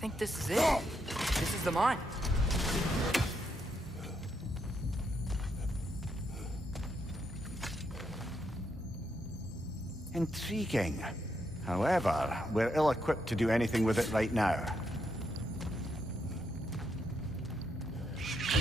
think this is it. This is the mine. Intriguing. However, we're ill-equipped to do anything with it right now.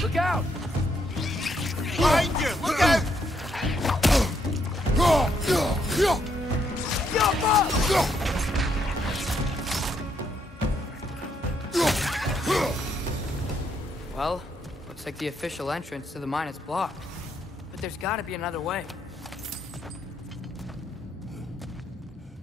Look out! Behind you! Look out! Well, like the official entrance to the mine is blocked. But there's gotta be another way.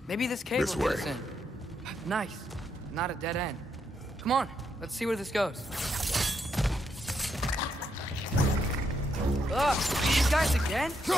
Maybe this cave This will get way. us in. Nice. Not a dead end. Come on, let's see where this goes. Ugh, these guys again? The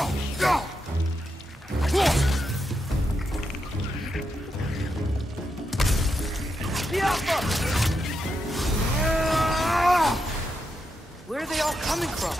they all coming from?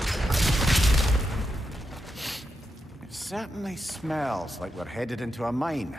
It certainly smells like we're headed into a mine.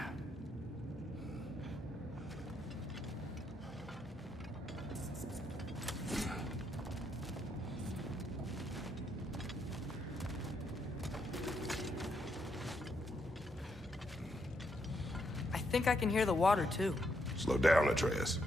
I think I can hear the water too. Slow down, Atreus.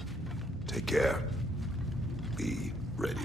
Take care. Be ready.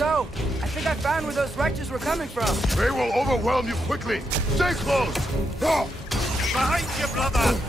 So, I think I found where those wretches were coming from. They will overwhelm you quickly. Stay close. Behind you, brother!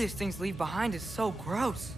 These things leave behind is so gross.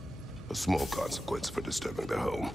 A small consequence for disturbing their home.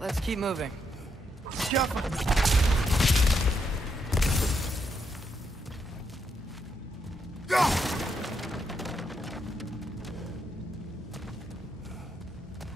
Let's keep moving. Jump.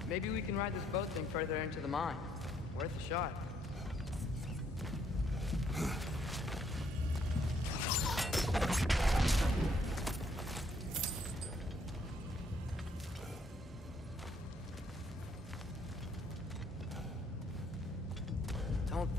Maybe we can ride this boat thing further into the mine. Worth a shot.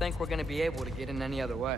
Think we're gonna be able to get in any other way.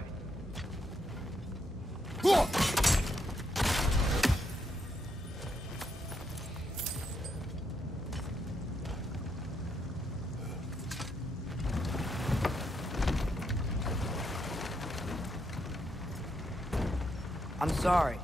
I'm sorry.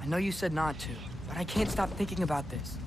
I know you said not to, but I can't stop thinking about this.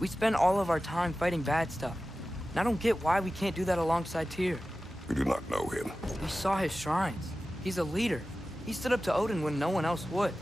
We spend all of our time fighting bad stuff. And I don't get why we can't do that alongside Tyr. We do not know him. We saw his shrines. He's a leader. He stood up to Odin when no one else would.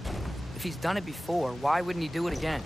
If he's done it before, why wouldn't he do it again?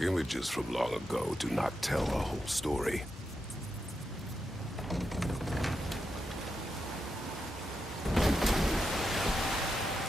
Images from long ago do not tell a whole story.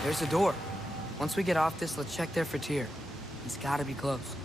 There's a door. Once we get off this, let's check there for Tyr. He's gotta be close.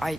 I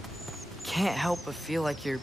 can't help but feel like you're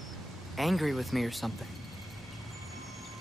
angry with me or something.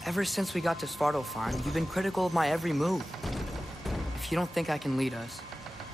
Ever since we got to Svartalfheim, you've been critical of my every move. If you don't think I can lead us,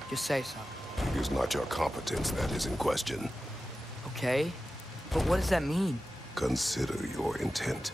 just say so, It is not your competence that is in question. okay? But what does that mean? Consider your intent.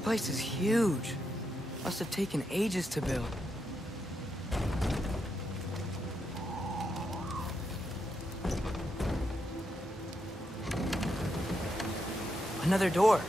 Place is huge. Must have taken ages to build. Another door.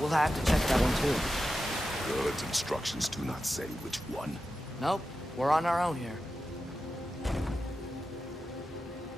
We'll have to check that one too. God's instructions do not say which one. Nope, we're on our own here.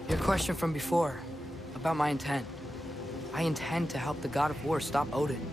Your question from before, about my intent. I intend to help the God of War stop Odin.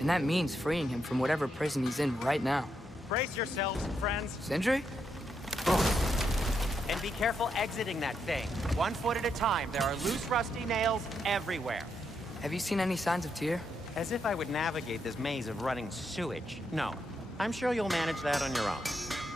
And that means freeing him from whatever prison he's in right now. Brace yourselves, friends, Sindri? and be careful exiting that thing. One foot at a time. There are loose, rusty nails everywhere. Have you seen any signs of Tyr? As if I would navigate this maze of running sewage. No. I'm sure you'll manage that on your own.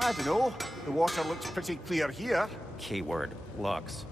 I don't know. The water looks pretty clear here. Keyword, looks.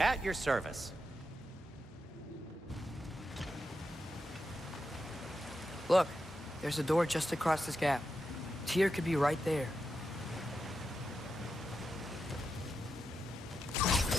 At your service. Look, there's a door just across this gap. Tyr could be right there.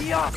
Yeah!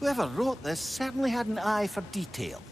Whoever wrote this certainly had an eye for detail.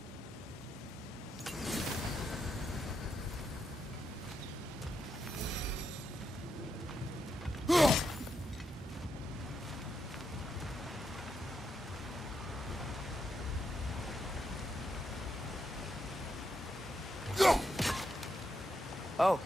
Oh,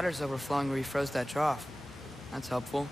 water's overflowing where you froze that trough. That's helpful.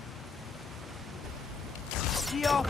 Yeah!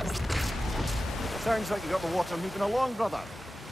Sounds like you got the water moving along, brother.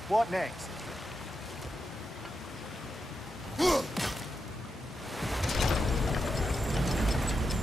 What next?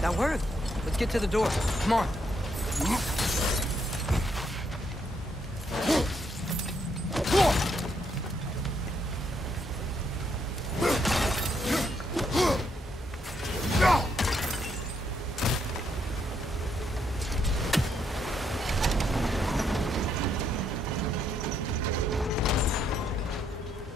That worked. Let's get to the door. Come on.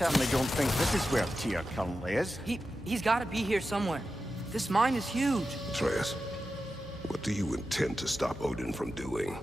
Certainly don't think this is where Tyr currently is. He, he's gotta be here somewhere. This mine is huge. Atreus, what do you intend to stop Odin from doing?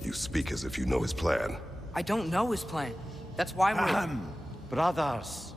You speak as if you know his plan. I don't know his plan. That's why we're... Ahem. Brothers,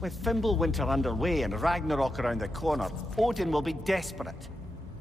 with Fimbulwinter underway and Ragnarok around the corner, Odin will be desperate.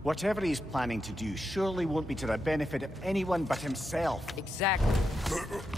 Whatever he's planning to do surely won't be to the benefit of anyone but himself. Exactly.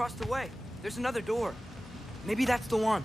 Across the way, there's another door. Maybe that's the one.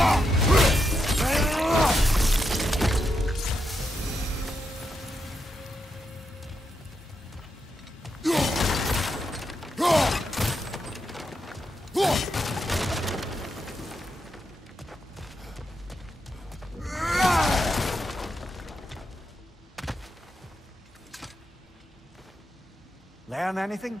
Learn anything?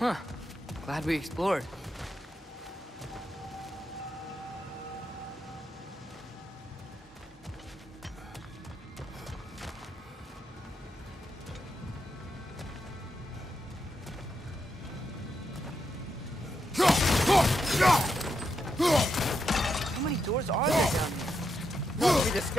Huh. Glad we explored.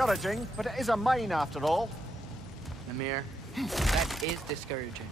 Discouraging, but it is a mine after all. Mimir, that is discouraging.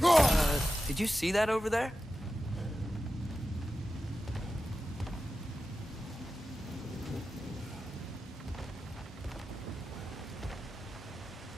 Uh, did you see that over there?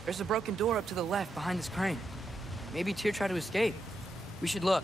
There's a broken door up to the left behind this crane. Maybe Tyr tried to escape. We should look.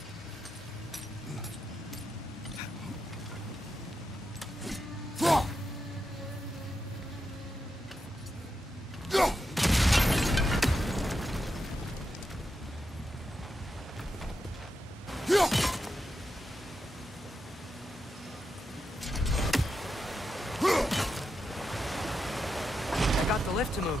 I got the lift to move.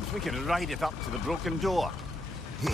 Perhaps we could ride it up to the broken door. We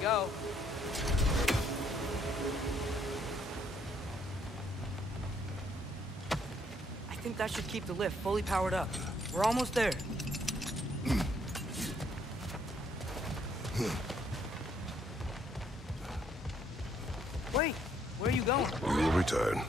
go. I think that should keep the lift fully powered up. We're almost there. Wait, where are you going? We will return.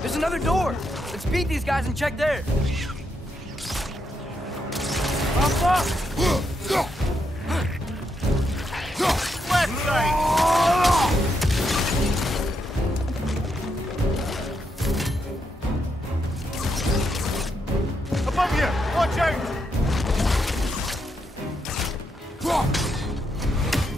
There's another door! Let's beat these guys and check there!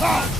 Right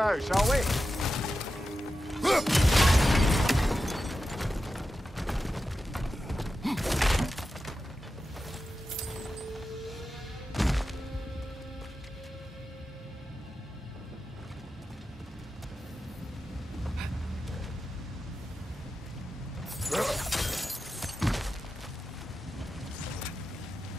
Shall we?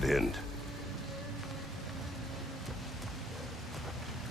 Dead end.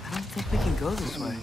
I don't think we can go this way.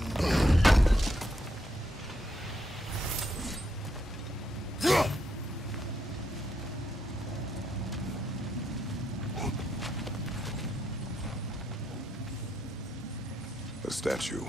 A statue.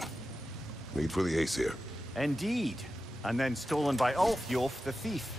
Made for the Aesir. Indeed. And then stolen by Ulfjolf the thief.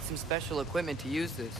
Need some special equipment to use this.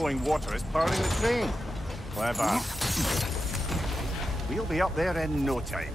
Overflowing water is powering the train. Clever. We'll be up there in no time.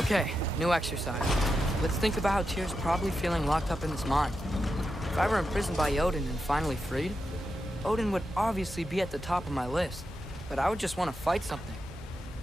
Okay, new exercise. Let's think about how Tyr's probably feeling locked up in this mine. If I were imprisoned by Odin and finally freed, Odin would obviously be at the top of my list. But I would just want to fight something.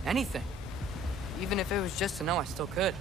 Anything. Even if it was just to know I still could.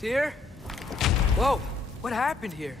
Tyr? Whoa, what happened here?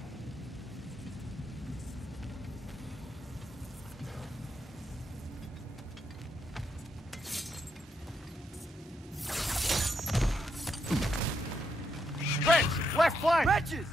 Red, left flank! Wretches!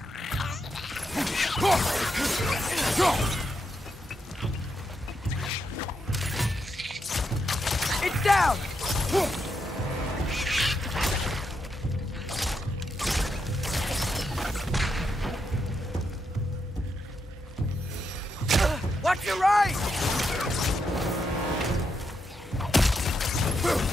It's down!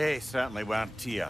They certainly weren't here.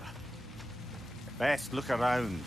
Best look around.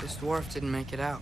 This dwarf didn't make it out.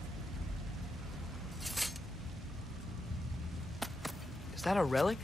Is that a relic?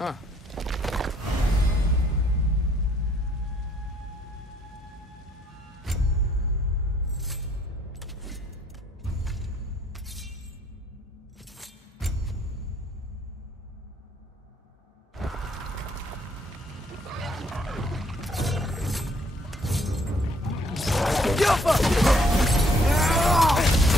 Huh.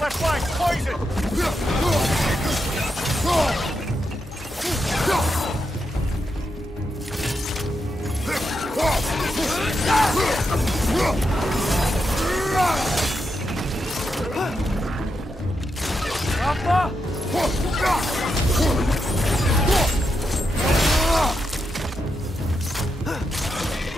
Left flank!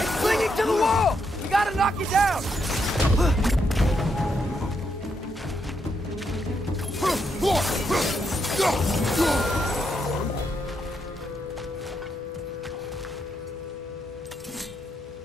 It's clinging to the wall! Knock it down!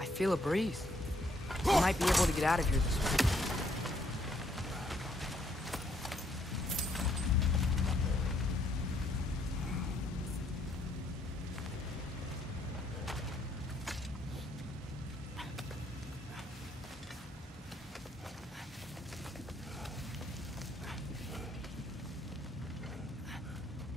I feel a breeze. We might be able to get out of here this way.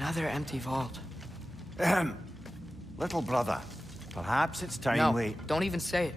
Another empty vault. Ahem. Little brother, perhaps it's time No, we... don't even say it.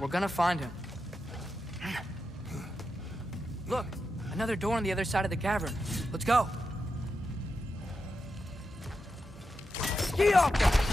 We're gonna find him. Look, another door on the other side of the cavern. Let's go. Ski off!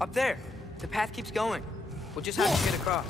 Up there. The path keeps going. We'll just have to get across.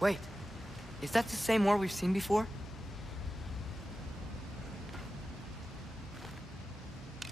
Wait. Is that the same war we've seen before?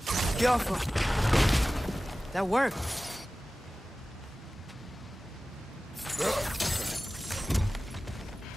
get Jaffa! That worked.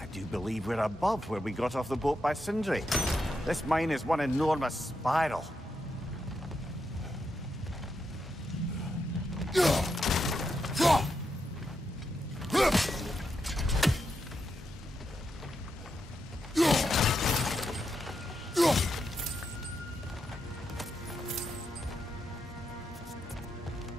I do believe we're above where we got off the boat by Sindri. This mine is one enormous spiral.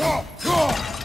I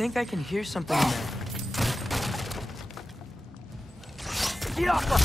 think I can hear something in there. Jaffa!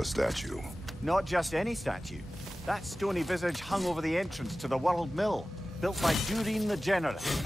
A statue. Not just any statue. That stony visage hung over the entrance to the World Mill, built by Durin the Generous.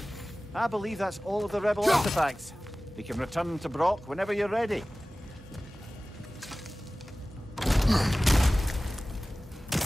I believe that's all of the rebel artifacts. You can return them to Brok whenever you're ready.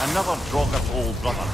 Another Draugr old brother.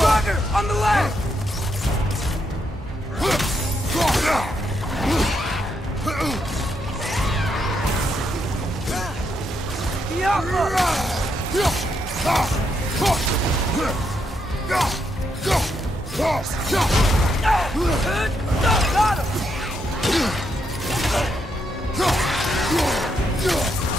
Roger! On the left!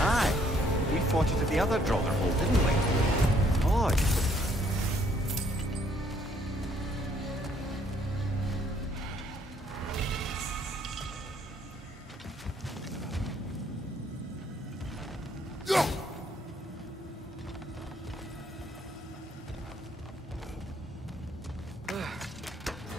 Aye. We fought it at the other Draugr hole, didn't we? Odd.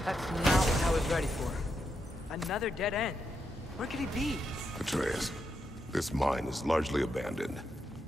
That's not what I was ready for. Another dead end. Where could he be? Atreus, this mine is largely abandoned.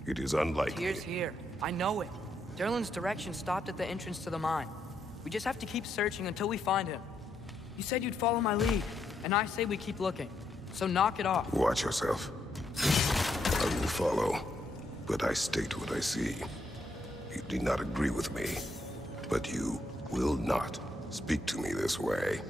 It is unlikely. Tyr's here. I know it. Durlin's direction stopped at the entrance to the mine. We just have to keep searching until we find him. You said you'd follow my lead, and I say we keep looking. So knock it off. Watch yourself. I will follow, but I state what I see. You do not agree with me, but you will not speak to me this way.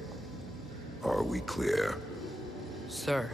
Are we clear? Sir.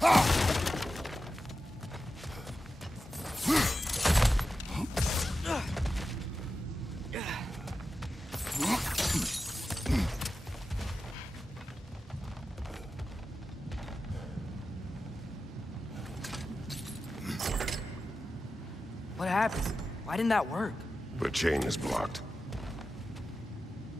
What happened? Why didn't that work? The chain is blocked.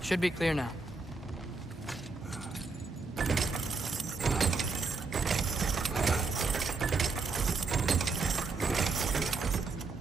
Should be clear now.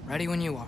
Ready when you are.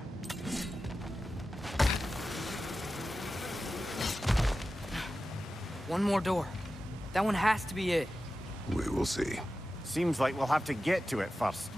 One more door. That one has to be it. We will see. Seems like we'll have to get to it first.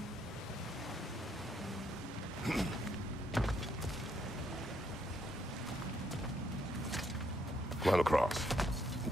Climb across.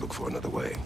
Look for another way.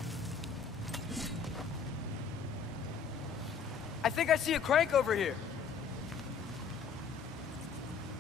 I think I see a crank over here.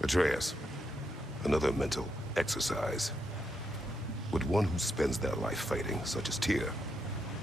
Atreus, another mental exercise. Would one who spends their life fighting, such as Tyr,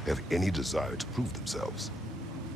have any desire to prove themselves?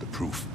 The proof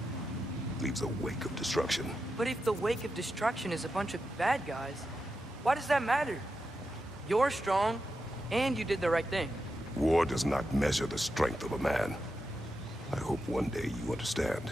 leaves a wake of destruction. But if the wake of destruction is a bunch of bad guys, why does that matter? You're strong, and you did the right thing. War does not measure the strength of a man. I hope one day you understand.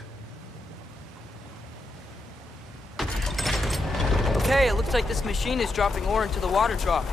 Okay, it looks like this machine is dropping ore into the water trough.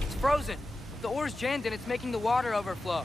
It's frozen. The ore's jammed and it's making the water overflow.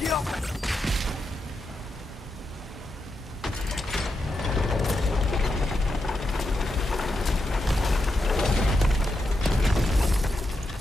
Get off!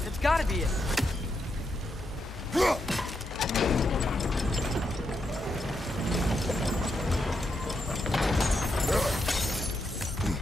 It's gotta be it.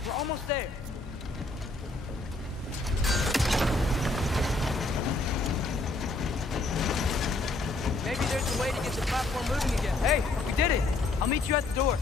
We're almost there. Maybe there's a way to get the platform moving again. Hey, we did it. I'll meet you at the door.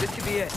This could be it.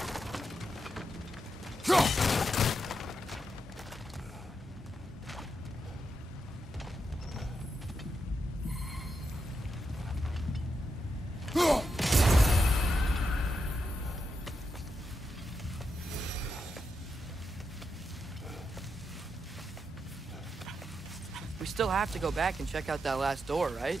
We still have to go back and check out that last door, right?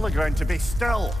The ground to be still.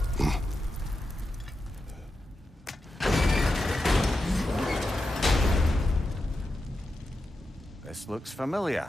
This looks familiar.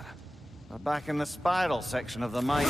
We're back in the spiral section of the mine.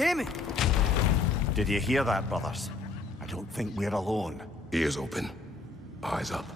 Damn it! Did you hear that, brothers? I don't think we're alone. Ears open. Eyes up.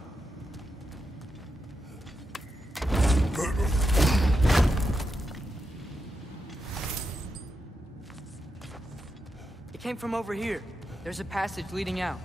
It came from over here. There's a passage leading out.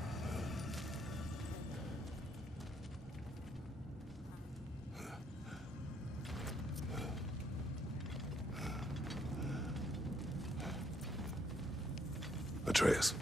Atreus,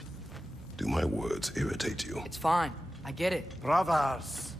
do my words irritate you? It's fine. I get it. Brothers!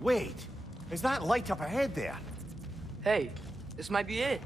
Wait, is that light up ahead there? Hey, this might be it.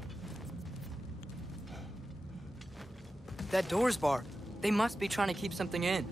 That door's barred. They must be trying to keep something in.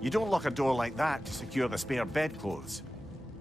You don't lock a door like that to secure the spare bedclothes.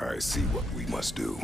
I see what we must do.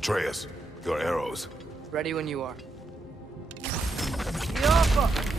Atreus, your arrows. Ready when you are. Wat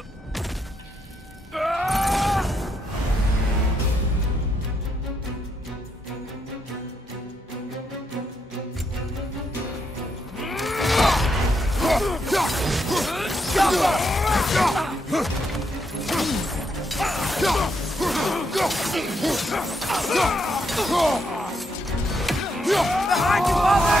Behind you, mother!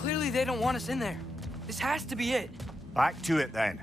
Clearly they don't want us in there. This has to be it. Back to it then.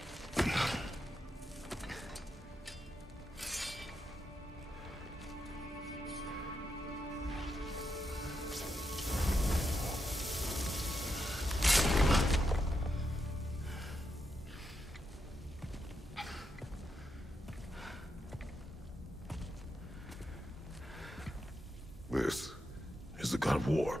War.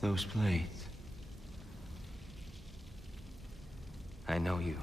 Those blades. I know you.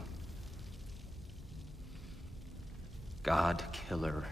God Killer.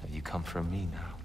Have you come for me now?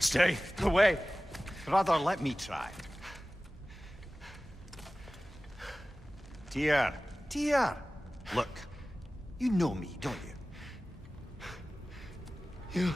Stay away. Rather, let me try. Tyr, Tyr. Look, you know me, don't you? You...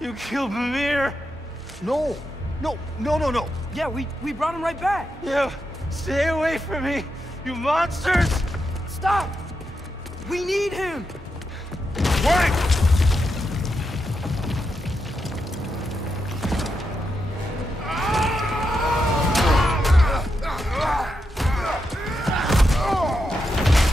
You killed Mimir! No, no, no, no, no. Yeah, we, we brought him right back. You... Stay away from me! You monsters! Stop! We need him!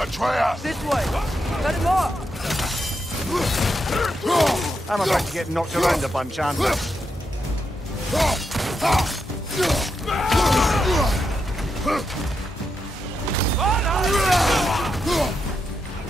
Atreus! This way! Cut him off! I'm about to get knocked around a bunch, aren't I?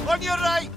On your right!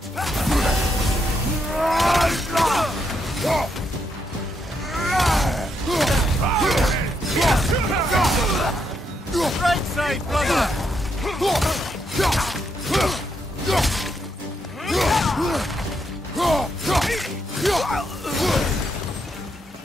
Right side, brother!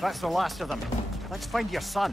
That's the last of them. Let's find your son.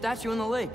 Statue in the lake.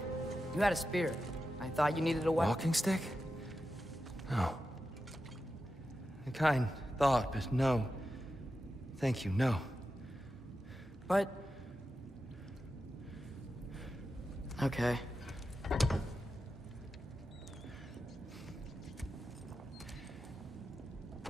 You had a spear. I thought you needed a weapon. Walking stick? No. A kind thought, but no. Thank you, no. But... Okay.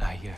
I, uh...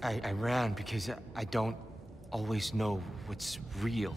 I, I ran because I, I don't always know what's real.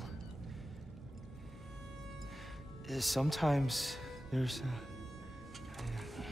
Sometimes there's uh,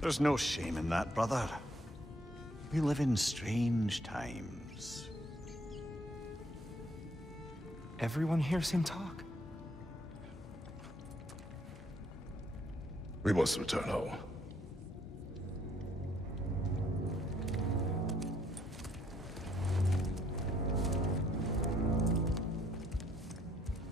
There's no shame in that, brother. We live in strange times. everyone hears him talk. We must return home.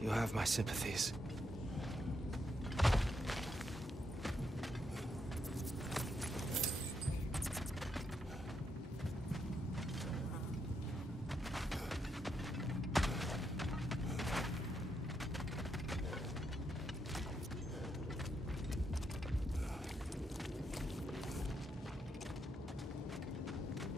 You have my sympathies.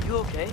Are you okay?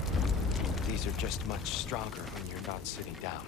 These are just much stronger when you're not sitting down.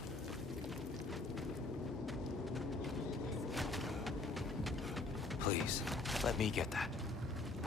Please, let me get that.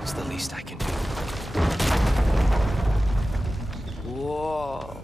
It's the least I can do. Whoa.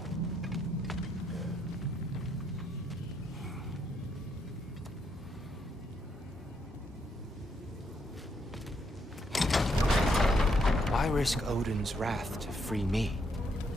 Why risk Odin's wrath to free me?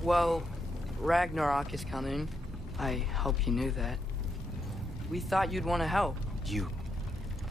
Well, Ragnarok is coming. I hope you knew that. We thought you'd want to help. You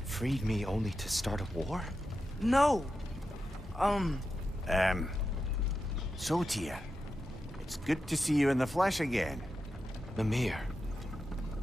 freed me only to start a war? No! Um, Um, so Tyr, it's good to see you in the flesh again. Mimir,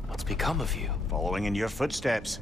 what's become of you? Following in your footsteps.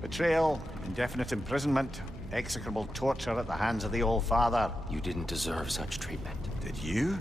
Betrayal, indefinite imprisonment, execrable torture at the hands of the Allfather. You didn't deserve such treatment. Did you?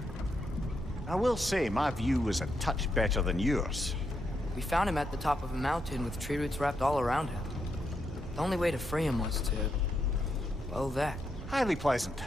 I will say, my view was a touch better than yours. We found him at the top of a mountain with tree roots wrapped all around him. The only way to free him was to... well, that. Highly pleasant.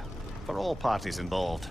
For all parties involved.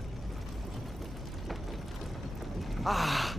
Ah!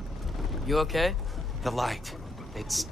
You okay? The light. It's...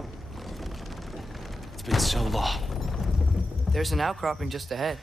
It's been so long. There's an outcropping just ahead.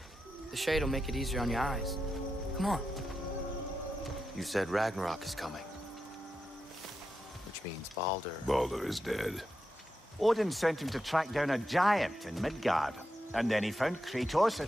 The shade will make it easier on your eyes. Come on. You said Ragnarok is coming. Which means Baldur... Baldur is dead. Odin sent him to track down a giant in Midgard. And then he found Kratos.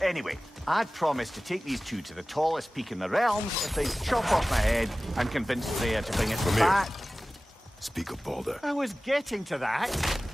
Anyway, I'd promised to take these two to the tallest peak in the realms if they chop off my head and convince Freya to bring it Come here. back. Speak of Baldur. I was getting to that.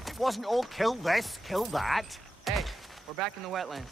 It wasn't all kill this, kill that. Hey, we're back in the wetlands.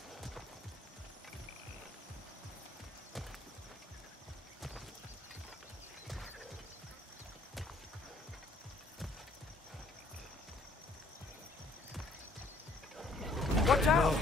Watch out!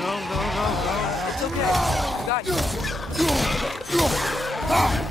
No, no, no, no. It's okay. I got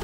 you.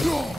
On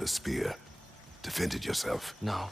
the spear. Defended yourself. No.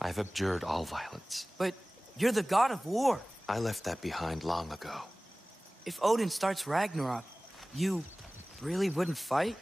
I've abjured all violence. But you're the god of war. I left that behind long ago. If Odin starts Ragnarok, you really wouldn't fight?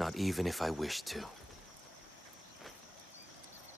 Not even if I wished to.